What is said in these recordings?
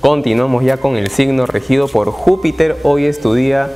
Continuamos ya con el signo regido por Júpiter. Hoy es tu día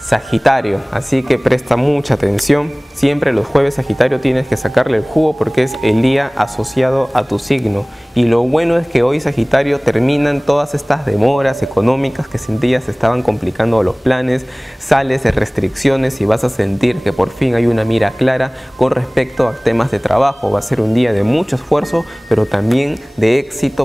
Sagitario, así que presta mucha atención. Siempre los jueves Sagitario tienes que sacarle el jugo porque es el día asociado a tu signo. Y lo bueno es que hoy Sagitario terminan todas estas demoras económicas que sentías se estaban complicando los planes, sales de restricciones y vas a sentir que por fin hay una mira clara con respecto a temas de trabajo. Va a ser un día de mucho esfuerzo, pero también de éxito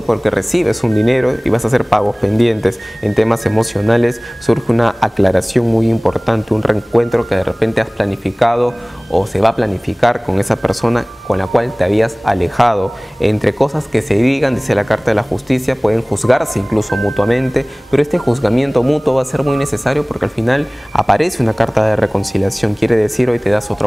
porque recibes un dinero y vas a hacer pagos pendientes. En temas emocionales surge una aclaración muy importante, un reencuentro que de repente has planificado o se va a planificar con esa persona con la cual te habías alejado. Entre cosas que se digan, dice la Carta de la Justicia, pueden juzgarse incluso mutuamente, pero este juzgamiento mutuo va a ser muy necesario porque al final aparece una carta de reconciliación, quiere decir hoy te das otra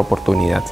oportunidad.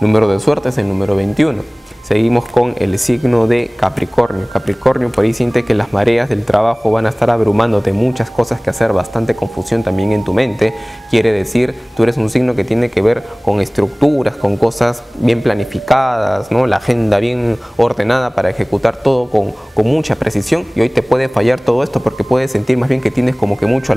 Número de suerte es el número 21. Seguimos con el signo de Capricornio. Capricornio por ahí siente que las mareas del trabajo van a estar abrumándote, muchas cosas que hacer, bastante confusión también en tu mente. Quiere decir, tú eres un signo que tiene que ver con estructuras, con cosas bien planificadas, la agenda bien ordenada para ejecutar todo con, con mucha precisión y hoy te puede fallar todo esto porque puedes sentir más bien que tienes como que mucho a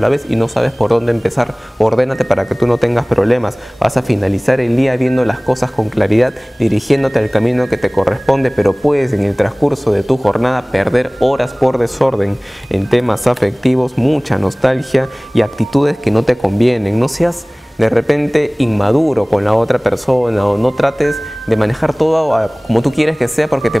la vez y no sabes por dónde empezar. Ordénate para que tú no tengas problemas. Vas a finalizar el día viendo las cosas con claridad, dirigiéndote al camino que te corresponde, pero puedes en el transcurso de tu jornada perder horas por desorden en temas afectivos, mucha nostalgia y actitudes que no te convienen. No seas de repente inmaduro con la otra persona o no trates de manejar todo como tú quieres que sea porque te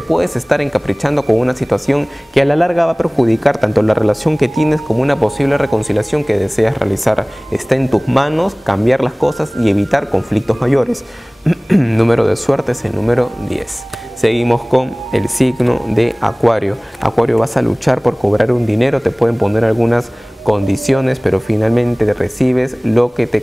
puedes estar encaprichando con una situación que a la larga va a perjudicar tanto la relación que tienes como una posible reconciliación que deseas realizar. Está en tus manos cambiar las cosas y evitar conflictos mayores. número de suerte es el número 10. Seguimos con el signo de Acuario. Acuario vas a luchar por cobrar un dinero, te pueden poner algunas condiciones, pero finalmente recibes lo que te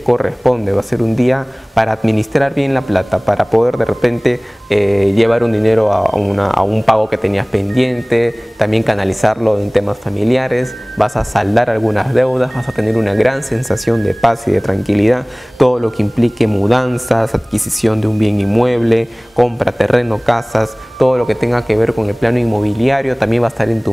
corresponde. Va a ser un día para administrar bien la plata, para poder de repente eh, llevar un dinero a, a, un pago que tenías pendiente, también canalizarlo en temas familiares, vas a saldar algunas deudas, vas a tener una gran sensación de paz y de tranquilidad, todo lo que implique mudanzas, adquisición de un bien inmueble, compra terreno, casas, todo lo que tenga que ver con el plano inmobiliario también va a estar en tu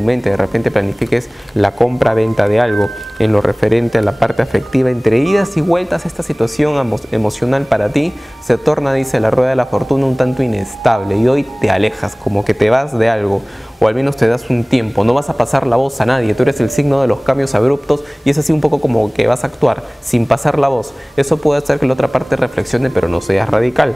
mente, de repente planifiques la compra-venta de algo en lo referente a la parte afectiva, entre idas y vueltas esta situación emocional para ti se torna, dice la rueda de la fortuna, un tanto inestable y hoy te alejas, como que te vas de algo o al menos te das un tiempo, no vas a pasar la voz a nadie, tú eres el signo de los cambios abruptos y es así un poco como que vas a actuar sin pasar la voz. Eso puede hacer que la otra parte reflexione pero no seas radical.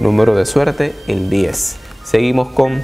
Número de suerte, el 10. Seguimos con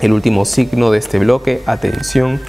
el último signo de este bloque, atención,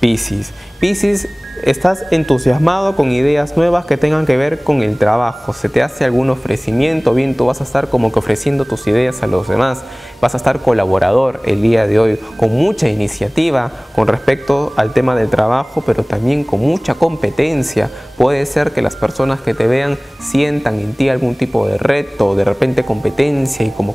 Piscis. Piscis estás entusiasmado con ideas nuevas que tengan que ver con el trabajo, se te hace algún ofrecimiento, bien tú vas a estar como que ofreciendo tus ideas a los demás, vas a estar colaborador el día de hoy con mucha iniciativa con respecto al tema del trabajo, pero también con mucha competencia. Puede ser que las personas que te vean sientan en ti algún tipo de reto, de repente competencia y como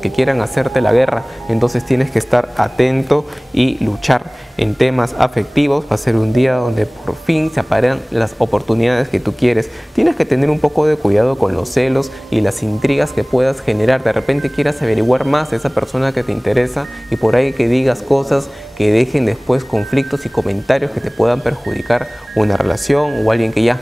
que quieran hacerte la guerra, entonces tienes que estar atento y luchar en temas afectivos. Va a ser un día donde por fin se aparean las oportunidades que tú quieres. Tienes que tener un poco de cuidado con los celos y las intrigas que puedas generar. De repente quieras averiguar más de esa persona que te interesa y por ahí que digas cosas que dejen después conflictos y comentarios que te puedan perjudicar una relación o alguien que ya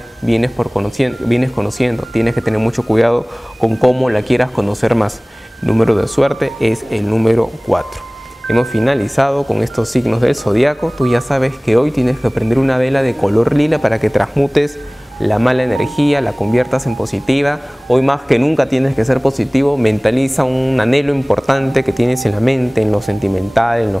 vienes, por conociendo, vienes conociendo. Tienes que tener mucho cuidado con cómo la quieras conocer más. Número de suerte es el número 4. Hemos finalizado con estos signos del zodiaco. Tú ya sabes que hoy tienes que prender una vela de color lila para que transmutes la mala energía, la conviertas en positiva. Hoy más que nunca tienes que ser positivo. Mentaliza un anhelo importante que tienes en la mente, en lo sentimental, en lo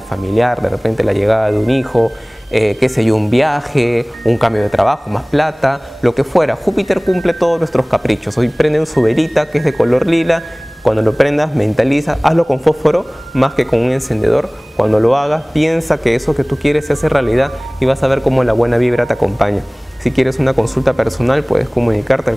familiar, de repente la llegada de un hijo, eh, qué sé yo, un viaje, un cambio de trabajo, más plata, lo que fuera. Júpiter cumple todos nuestros caprichos. Hoy prende su velita que es de color lila cuando lo prendas, mentaliza, hazlo con fósforo más que con un encendedor. Cuando lo hagas, piensa que eso que tú quieres se hace realidad y vas a ver cómo la buena vibra te acompaña. Si quieres una consulta personal, puedes comunicarte al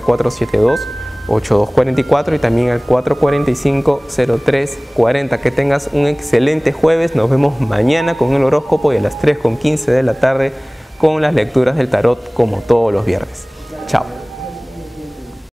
472-8244 y también al 445-0340. Que tengas un excelente jueves. Nos vemos mañana con el horóscopo y a las 3.15 de la tarde con las lecturas del tarot como todos los viernes. Chao.